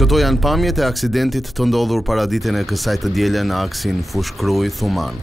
Këto janë pamjet e aksidentit të ndodhur paraditen e kësaj të diele në aksin Fushë-Krujë-Thumanë.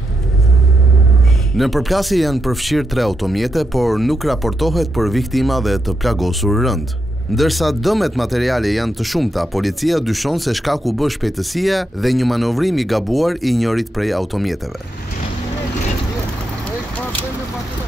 Në përplasje janë përfshirë tre automjete, por nuk raportohet për viktima dhe të plagosur rëndë. Ndërsa dëmet materiale janë të shumta, policia dyshon se shkak u bë shpejtësia dhe një manovrim i gabuar i njërit prej automjeteve.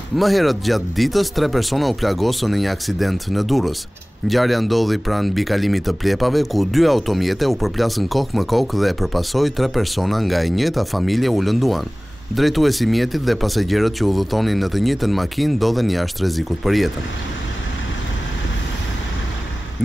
Më herët gjatë ditës, tre persona u plagosën në një aksident në Durrës. Ngjarja ndodhi pranë mbikalimit të Plepave, ku dy automjete u përplasën kokë më kokë dhe për pasojë tre persona nga e njëjta familje u lënduan. Drejtuesi i mjetit dhe pasagjerët që udhëtonin në të njëjtën makinë ndodhen jashtë rrezikut për jetën.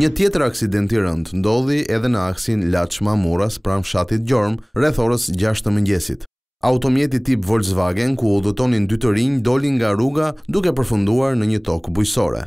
Një tjetër aksident i rëndë ndodhi edhe në aksin Laç-Mamurras pranë fshatit Gjorm, rreth orës gjashtë të mëngjesit. Automjeti tip Volkswagen ku udhëtonin dy të rinj doli nga rruga duke përfunduar në një tokë bujqësore.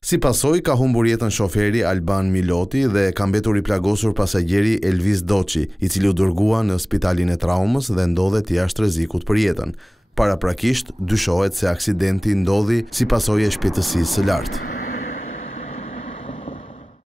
Si pasojë ka humbur jetën shoferi Alban Miloti dhe ka mbetur i plagosur pasagjeri Elvis Doçi, i cili u dërgua në spitalin e traumës dhe ndodhet jashtë rrezikut për jetën. Paraprakisht, dyshohet se aksidenti ndodhi si pasojë e shpejtësisë së lartë.